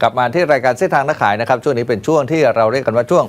กลับมาที่รายการเส้นทางนักขายนะครับ ช่วงนี้เป็นช่วงที่เราเรียกกันว่าช่วง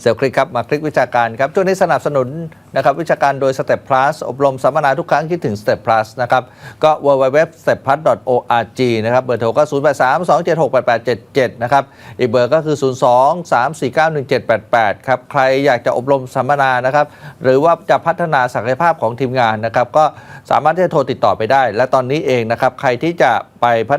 เซลล์คลิกครับมาคลิกวิชาการครับช่วงนี้สนับสนุนนะครับวิชาการโดย Step Plus อบรมสัมมนาทุกครั้งคิดถึง Step Plus นะครับก็ www step plus org นะครับเบอร์โทรก็ 0 8 3 2 7 6 8 8 7 7 นะครับ อีกเบอร์ก็คือ 0 2 3 4 9 1 7 8 8 ครับ ใครอยากจะอบรมสัมมนานะครับหรือว่าจะพัฒนาศักยภาพของทีมงานนะครับก็สามารถที่จะโทรติดต่อไปได้ และตอนนี้เองนะครับใครที่จะไปพั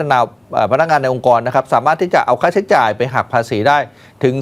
ฒนาพนักงานในองค์กรนะครับสามารถที่จะเอาค่าใช้จ่ายไปหักภาษีได้ถึง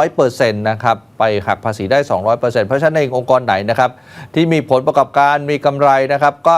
200%นะครับไปหักภาษีได้ 200%เพราะฉะนั้นเององค์กรไหนนะครับที่มีผลประกอบการมีกำไรนะครับ ก็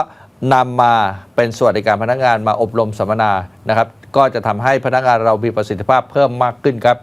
นำมาเป็นสวัสดิการพนักงานมาอบรมสัมมนานะครับ ก็จะทำให้พนักงานเรามีประสิทธิภาพเพิ่มมากขึ้นครับ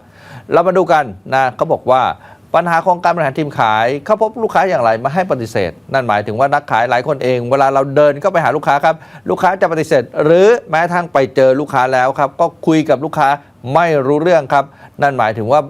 เรามาดูกันนะเขาบอกว่า ปัญหาของการบริหารทีมขายเขาพบลูกค้าอย่างไรม่ให้ปฏิเสธ นั่นหมายถึงว่านักขายหลายคนเอง เวลาเราเดินเข้าไปหาลูกค้าครับ ลูกค้าจะปฏิเสธ หรือแม้กระทั่งไปเจอลูกค้าแล้วครับ ก็คุยกับลูกค้าไม่รู้เรื่องครับ นั่นหมายถึงว่า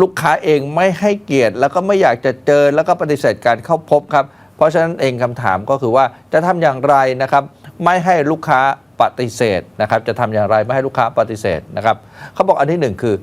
ลูกค้าเองไม่ให้เกียรติ แล้วก็ไม่อยากจะเจอแล้วก็ปฏิเสธการเข้าพบครับ เพราะฉะนั้นเองคำถามก็คือว่าจะทำอย่างไรนะครับ ไม่ให้ลูกค้าปฏิเสธนะครับ จะทำอย่างไรไม่ให้ลูกค้าปฏิเสธนะครับเขาบอกอันที่หนึ่งคือ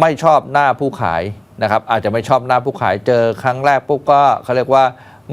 ไม่ชอบหน้าผู้ขาย นะครับอาจจะไม่ชอบหน้าผู้ขายเจอครั้งแรกปุ๊บก็เขาเรียกว่า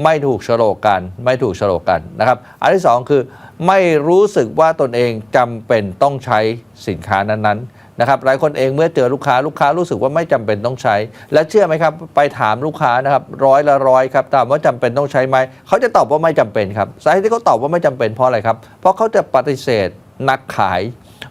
ไม่ถูกโฉลกกันไม่ถูกโฉลกกันนะครับอันที่สองคือไม่รู้สึกว่าตนเองจำเป็นต้องใช้สินค้านั้นๆนะครับหลายคนเองเมื่อเจอลูกค้าลูกค้ารู้สึกว่าไม่จำเป็นต้องใช้ และเชื่อไหมครับไปถามลูกค้านะครับร้อยละร้อยครับถามว่าจำเป็นต้องใช้ไหมเขาจะตอบว่าไม่จำเป็นครับสาเหตุที่เขาตอบว่าไม่จำเป็นเพราะอะไรครับเพราะเขาจะปฏิเสธนักขาย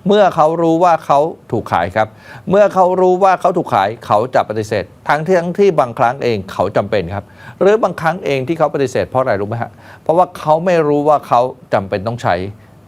เมื่อเขารู้ว่าเขาถูกขายครับ เมื่อเขารู้ว่าเขาถูกขายเขาจะปฏิเสธ ทั้งที่ทั้งที่บางครั้งเองเขาจำเป็นครับ หรือบางครั้งเองที่เขาปฏิเสธเพราะอะไรรู้ไหมฮะเพราะว่าเขาไม่รู้ว่าเขาจำเป็นต้องใช้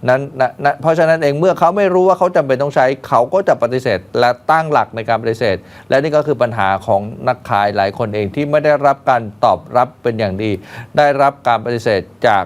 นั้นนะนะเพราะฉะนั้นเองเมื่อเขาไม่รู้ว่าเขาจำเป็นต้องใช้ เขาก็จะปฏิเสธ และตั้งหลักในการปฏิเสธ และนี่ก็คือปัญหาของนักขายหลายคนเองที่ไม่ได้รับการตอบรับเป็นอย่างดี ได้รับการปฏิเสธจาก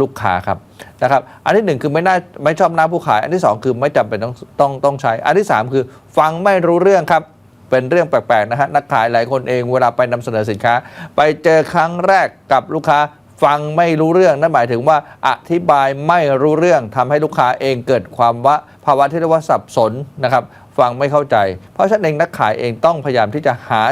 ลูกค้าครับ นะครับ อันที่หนึ่งคือไม่น่าไม่ชอบหน้าผู้ขาย อันที่สองคือไม่จำเป็นต้องต้องต้องใช้ อันที่สามคือฟังไม่รู้เรื่องครับเป็นเรื่องแปลกๆนะฮะนักขายหลายคนเองเวลาไปนำเสนอสินค้า ไปเจอครั้งแรกกับลูกค้าฟังไม่รู้เรื่องนั่นหมายถึงว่าอธิบายไม่รู้เรื่องทำให้ลูกค้าเองเกิดความว่าภาวะที่เรียกว่าสับสนนะครับฟังไม่เข้าใจ เพราะฉะนั้นเองนักขายเองต้องพยายามที่จะหา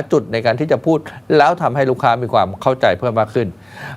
จุดในการที่จะพูด แล้วทำให้ลูกค้ามีความเข้าใจเพิ่มมากขึ้น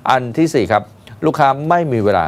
อันที่สี่ครับลูกค้าไม่มีเวลา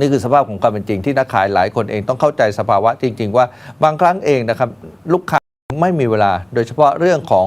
นี่คือสภาพของความเป็นจริงที่นักขายหลายคนเองต้องเข้าใจสภาวะจริง ๆ ว่าบางครั้งเองนะครับลูกค้า ไม่มีเวลา โดยเฉพาะเรื่องของ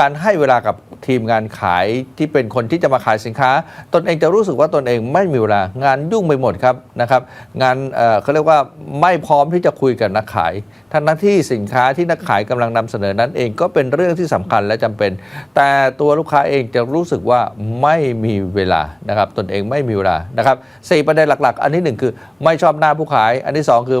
การให้เวลากับทีมงานขายที่เป็นคนที่จะมาขายสินค้า ตนเองจะรู้สึกว่าตนเองไม่มีเวลางานยุ่งไปหมดครับนะครับงานเออเขาเรียกว่าไม่พร้อมที่จะคุยกับนักขายทั้งนั้นที่สินค้าที่นักขายกำลังนำเสนอนั้นเองก็เป็นเรื่องที่สำคัญและจำเป็น แต่ตัวลูกค้าเองจะรู้สึกว่าไม่มีเวลานะครับตนเองไม่มีเวลานะครับสี่ประเด็นหลักๆ อันที่หนึ่งคือไม่ชอบหน้าผู้ขาย อันที่สองคือ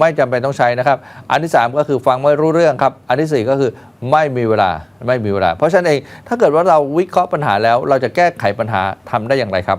ไม่จำเป็นต้องใช้นะครับอันที่สามก็คือฟังไม่รู้เรื่องครับอันที่สี่ก็คือไม่มีเวลาไม่มีเวลา เพราะฉะนั้นเองถ้าเกิดว่าเราวิเคราะห์ปัญหาแล้ว เราจะแก้ไขปัญหาทำได้อย่างไรครับ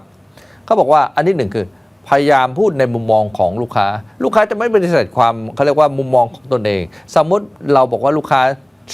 เขาบอกว่าอันที่หนึ่งคือ พยายามพูดในมุมมองของลูกค้า ลูกค้าจะไม่ปฏิเสธความเขาเรียกว่ามุมมองของตนเอง สมมุติเราบอกว่าลูกค้า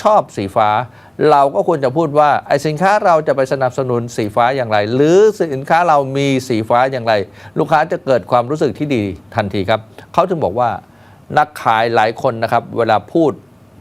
ชอบสีฟ้า เราก็ควรจะพูดว่าไอสินค้าเราจะไปสนับสนุนสีฟ้าอย่างไร หรือสินค้าเรามีสีฟ้าอย่างไร ลูกค้าจะเกิดความรู้สึกที่ดีทันทีครับเขาจึงบอกว่านักขายหลายคนนะครับ เวลาพูด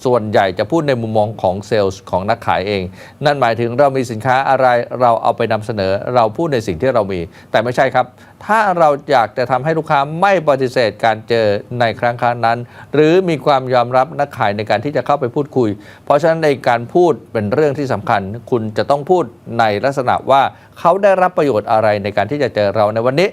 ส่วนใหญ่จะพูดในมุมมองของเซลล์ของนักขายเอง นั่นหมายถึงเรามีสินค้าอะไรเราเอาไปนำเสนอ เราพูดในสิ่งที่เรามี แต่ไม่ใช่ครับ ถ้าเราอยากจะทำให้ลูกค้าไม่ปฏิเสธการเจอในครั้งครั้งนั้น หรือมีความยอมรับนักขายในการที่จะเข้าไปพูดคุย เพราะฉะนั้นในการพูดเป็นเรื่องที่สำคัญ คุณจะต้องพูดในลักษณะว่าเขาได้รับประโยชน์อะไรในการที่จะเจอเราในวันนี้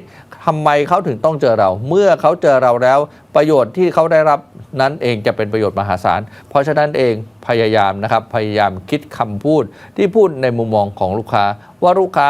ทำไมเขาถึงต้องเจอเรา เมื่อเขาเจอเราแล้ว ประโยชน์ที่เขาได้รับนั้นเองจะเป็นประโยชน์มหาศาล เพราะฉะนั้นเองพยายามนะครับพยายามคิดคำพูดที่พูดในมุมมองของลูกค้า ว่าลูกค้า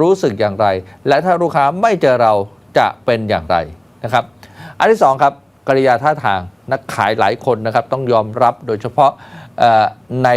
รู้สึกอย่างไร และถ้าลูกค้าไม่เจอเราจะเป็นอย่างไรนะครับ อันที่สองครับ กริยาท่าทางนักขายหลายคนนะครับต้องยอมรับโดยเฉพาะใน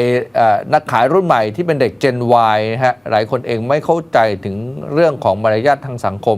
นักขายรุ่นใหม่ที่เป็นเด็ก Gen Y นะฮะหลายคนเองไม่เข้าใจถึงเรื่องของมารยาททางสังคม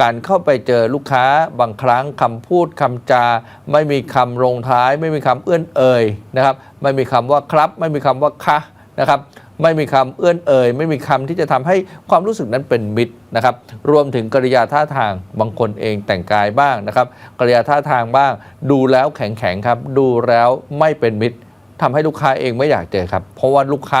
การเข้าไปเจอลูกค้าบางครั้งคำพูดคำจา ไม่มีคำลงท้าย ไม่มีคำเอื้อนเอ่ยนะครับไม่มีคำว่าครับ ไม่มีคำว่าคะ นะครับ ไม่มีคำเอื้อนเอ่ย ไม่มีคำที่จะทำให้ความรู้สึกนั้นเป็นมิตรนะครับ รวมถึงกริยาท่าทางบางคนเองแต่งกายบ้างนะครับ กริยาท่าทางบ้าง ดูแล้วแข็งแข็งครับ ดูแล้วไม่เป็นมิตร ทำให้ลูกค้าเองไม่อยากเจอครับ เพราะว่าลูกค้า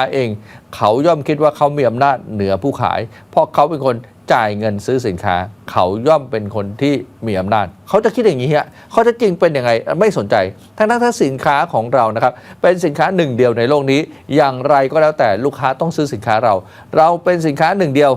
เองเขาย่อมคิดว่าเขามีอำนาจเหนือผู้ขาย เพราะเขาเป็นคนจ่ายเงินซื้อสินค้า เขาย่อมเป็นคนที่มีอำนาจ เขาจะคิดอย่างนี้ฮะเขาจะจริงเป็นยังไงไม่สนใจ ทั้งนั้นถ้าสินค้าของเรานะครับ เป็นสินค้าหนึ่งเดียวในโลกนี้ อย่างไรก็แล้วแต่ลูกค้าต้องซื้อสินค้าเรา เราเป็นสินค้าหนึ่งเดียว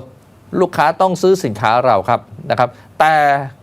ลูกค้าต้องซื้อสินค้าเราครับนะครับ แต่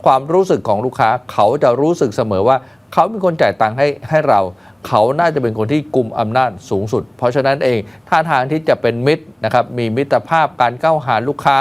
ความรู้สึกของลูกค้าเขาจะรู้สึกเสมอว่า เขาเป็นคนจ่ายตังค์ให้ให้เรา เขาน่าจะเป็นคนที่กลุ่มอำนาจสูงสุด เพราะฉะนั้นเองท่าทางที่จะเป็นมิตรนะครับมีมิตรภาพการเข้าหาลูกค้า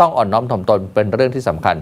ต้องอ่อนน้อมถ่อมตนเป็นเรื่องที่สำคัญ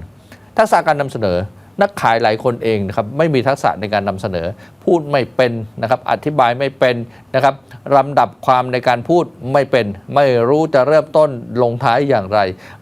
ทักษะการนำเสนอนักขายหลายคนเองนะครับไม่มีทักษะในการนำเสนอ พูดไม่เป็นนะครับอธิบายไม่เป็นนะครับลำดับความในการพูดไม่เป็น ไม่รู้จะเริ่มต้นลงท้ายอย่างไร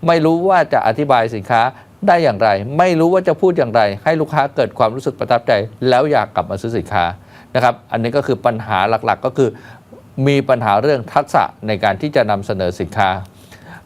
ไม่รู้ว่าจะอธิบายสินค้าได้อย่างไร ไม่รู้ว่าจะพูดอย่างไร ให้ลูกค้าเกิดความรู้สึกประทับใจ แล้วอยากกลับมาซื้อสินค้า นะครับ อันนี้ก็คือปัญหาหลักๆก็คือ มีปัญหาเรื่องทักษะในการที่จะนำเสนอสินค้า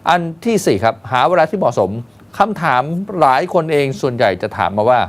อันที่สี่ครับหาเวลาที่เหมาะสมคำถามหลายคนเองส่วนใหญ่จะถามมาว่า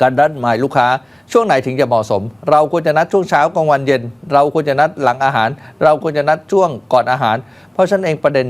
การนัดหมายลูกค้าช่วงไหนถึงจะเหมาะสม เราควรจะนัดช่วงเช้ากลางวันเย็น เราควรจะนัดหลังอาหาร เราควรจะนัดช่วงก่อนอาหาร เพราะฉะนั้นเองประเด็น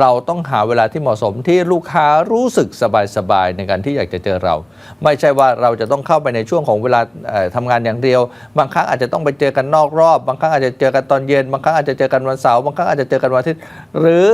เราต้องหาเวลาที่เหมาะสมที่ลูกค้ารู้สึกสบายๆในการที่อยากจะเจอเรา ไม่ใช่ว่าเราจะต้องเข้าไปในช่วงของเวลาเอ่อทำงานอย่างเดียว บางครั้งอาจจะต้องไปเจอกันนอกรอบ บางครั้งอาจจะเจอกันตอนเย็น บางครั้งอาจจะเจอกันวันเสาร์บางครั้งอาจจะเจอกันวันอาทิตย์หรือ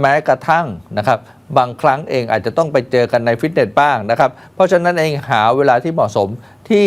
แม้กระทั่งนะครับบางครั้งเองอาจจะต้องไปเจอกันในฟิตเนสบ้างนะครับ เพราะฉะนั้นเองหาเวลาที่เหมาะสมที่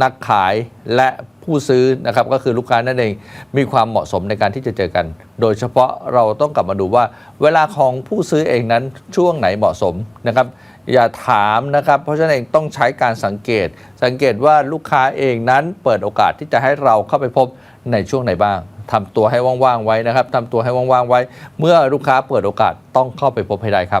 นักขายและ ผู้ซื้อนะครับก็คือลูกค้านั่นเองมีความเหมาะสมในการที่จะเจอกัน โดยเฉพาะเราต้องกลับมาดูว่า เวลาของผู้ซื้อเองนั้นช่วงไหนเหมาะสมนะครับอย่าถามนะครับเพราะฉะนั้นเองต้องใช้การสังเกต สังเกตว่าลูกค้าเองนั้นเปิดโอกาสที่จะให้เราเข้าไปพบในช่วงไหนบ้างทำตัวให้ว่างๆไว้นะครับทำตัวให้ว่างๆไว้ เมื่อลูกค้าเปิดโอกาสต้องเข้าไปพบให้ได้ครั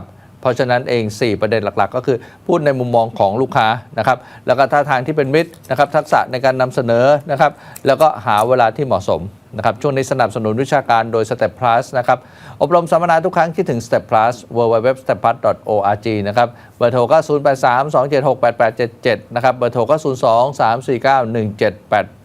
บ เพราะฉะนั้นเอง 4 ประเด็นหลักๆ ก็คือพูดในมุมมองของลูกค้านะครับแล้วก็ท่าทางที่เป็นมิตรนะครับทักษะในการนำเสนอนะครับแล้วก็หาเวลาที่เหมาะสมนะครับช่วงนี้สนับสนุนวิชาการโดย Step Plus นะครับอบรมสัมมนาทุกครั้งคิดถึง Step Plus www.stepplus.org นะครับเบอร์โทรก็ 083 276 8877 นะครับเบอร์โทรก็ 02 349 1788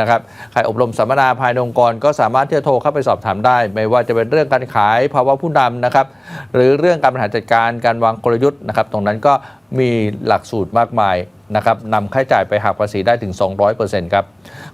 นะครับใครอบรมสัมมนาภายในองค์กร ก็สามารถที่จะโทรเข้าไปสอบถามได้ ไม่ว่าจะเป็นเรื่องการขายภาวะผู้นำนะครับหรือเรื่องการบริหารจัดการการวางกลยุทธ์นะครับตรงนั้นก็มีหลักสูตรมากมายนะครับนำค่าใช้จ่ายไปหักภาษีได้ถึง 200%ครับ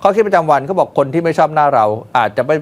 ข้อคิดประจำวันเขาบอกคนที่ไม่ชอบหน้าเราอาจจะไม่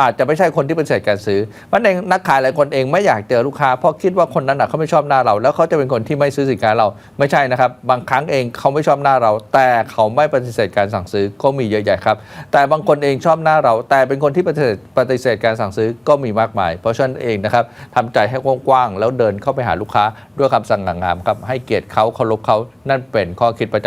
อาจจะไม่ใช่คนที่เป็นเศษการซื้อมันเองนักขายหลายคนเองไม่อยากเจอลูกค้าเพราะคิดว่าคนนั้นน่ะเขาไม่ชอบหน้าเรา แล้วเขาจะเป็นคนที่ไม่ซื้อสินค้าเราไม่ใช่นะครับ บางครั้งเองเขาไม่ชอบหน้าเรา แต่เขาไม่ปฏิเสธการสั่งซื้อก็มีเยอะแยะครับ แต่บางคนเองชอบหน้าเรา แต่เป็นคนที่ปฏิเสธปฏิเสธการสั่งซื้อก็มีมากมาย เพราะฉะนั้นเองนะครับทำใจให้กว้างๆแล้วเดินเข้าไปหาลูกค้าด้วยคำสั่งงามๆครับให้เกียรติเขาเคารพเขานั่นเป็นข้อคิดประจ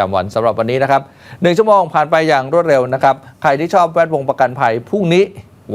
ำวันสำหรับวันนี้นะครับหนึ่งชั่วโมงผ่านไปอย่างรวดเร็วนะครับใครที่ชอบแวดวงประกันภัยพรุ่งนี้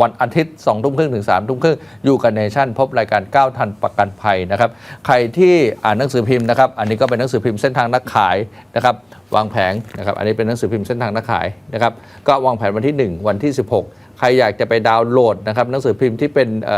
วันอาทิตย์2องทุ่มครึ่งถึง3ามทุ่มครึ่งอยู่กับเนชั่นพบรายการ9ทันประกันภัยนะครับ ใครที่อ่านหนังสือพิมพ์นะครับ อันนี้ก็เป็นหนังสือพิมพ์เส้นทางนักขายนะครับ วางแผงนะครับ อันนี้เป็นหนังสือพิมพ์เส้นทางนักขายนะครับ ก็วางแผนวันที่ 1 วันที่ 16 ใครอยากจะไปดาวน์โหลดนะครับหนังสือพิมพ์ที่เป็นเ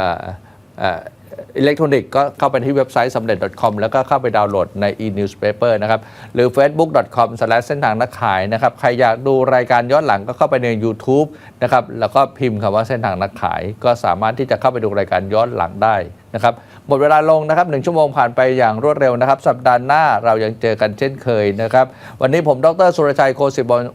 อิเล็กทรอนิกส์ก็เข้าไปที่เว็บไซต์สำเร็จ .com แล้วก็เข้าไปดาวน์โหลดใน e-newspaper นะครับ หรือ facebook.com เส้นทางนักขายนะครับ ใครอยากดูรายการย้อนหลังก็เข้าไปใน YouTube นะครับ แล้วก็พิมพ์คำว่าเส้นทางนักขาย ก็สามารถที่จะเข้าไปดูรายการย้อนหลังได้นะครับหมดเวลาลงนะครับหนึ่งชั่วโมงผ่านไปอย่างรวดเร็วนะครับ สัปดาห์หน้าเรายังเจอกันเช่นเคยนะครับ วันนี้ผมดรสุรชัยโคสิบ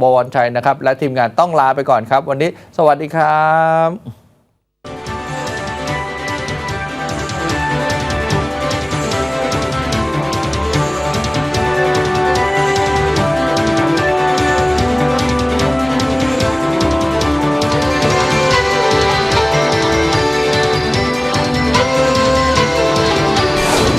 บวรชัยนะครับ และทีมงานต้องลาไปก่อนครับ วันนี้สวัสดีครับ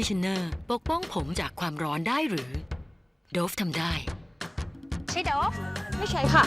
ดิชเนอร์ปกป้องผมจากความร้อนได้หรือ โดฟทำได้ ใช่โดฟไม่ใช่ค่ะ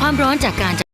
ความร้อนจากการ